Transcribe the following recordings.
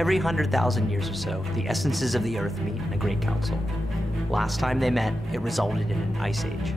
Every 100,000 years or so, the essences of the Earth meet in a great council. Last time they met, it resulted in an ice age.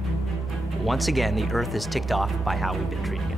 Once again, the Earth is ticked off by how we've been treating it.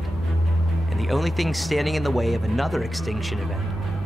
And the only thing standing in the way of another extinction event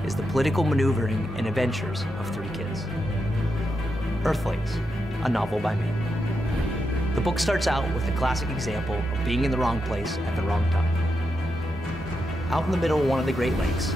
is the political maneuvering and adventures of three kids. Earthlings, a novel by me. The book starts out with a classic example of being in the wrong place at the wrong time. Out in the middle of one of the Great Lakes,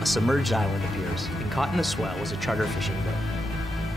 a submerged island appears, and caught in a swell is a charter fishing boat.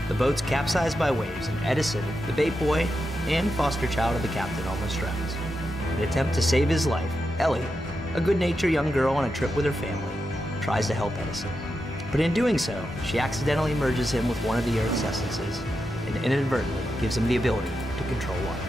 The boat's capsized by waves, and Edison, the bait boy and foster child of the captain, almost drowns. In an attempt to save his life, Ellie, a good natured young girl on a trip with her family, tries to help Edison. But in doing so, she accidentally merges him with one of the Earth's essences and inadvertently gives him the ability to control water.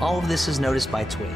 All of this is noticed by Twig,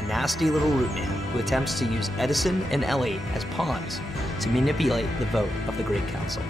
a nasty little root man who attempts to use Edison and Ellie as pawns to manipulate the vote of the Great Council.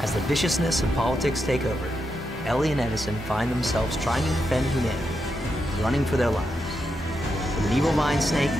As the viciousness and politics take over, Ellie and Edison find themselves trying to defend humanity, running for their lives. From an evil vine snake,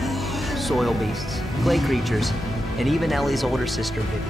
soil beasts, clay creatures, and even Ellie's older sister, Vivi.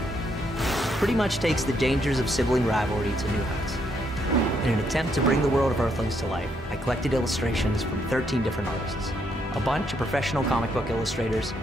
Pretty much takes the dangers of sibling rivalry to new heights. In an attempt to bring the world of Earthlings to life, I collected illustrations from 13 different artists, a bunch of professional comic book illustrators,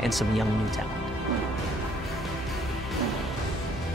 and some young new talent.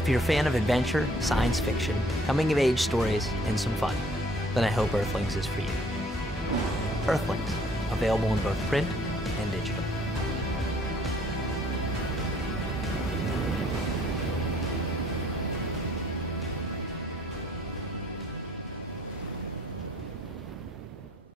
If you're a fan of adventure, science fiction, coming of age stories, and some fun, then I hope Earthlings is for you. Earthlings, available in both print and digital.